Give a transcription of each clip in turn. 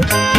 Woo!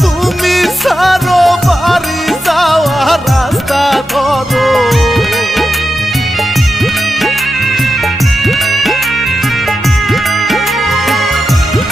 তুমি সারো বাড়ি যাওয়া রাস্তা ধরো।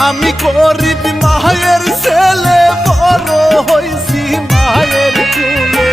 আমি গরিব মায়ের ছেলে, বড় হইছি মায়ের কুলে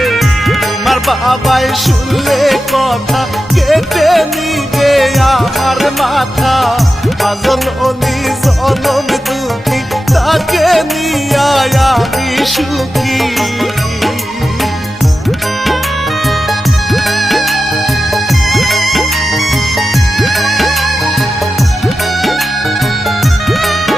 তোমার বাবাই শুনলে কথা কেটে নিবে আমার মাথা। আজননি সুখী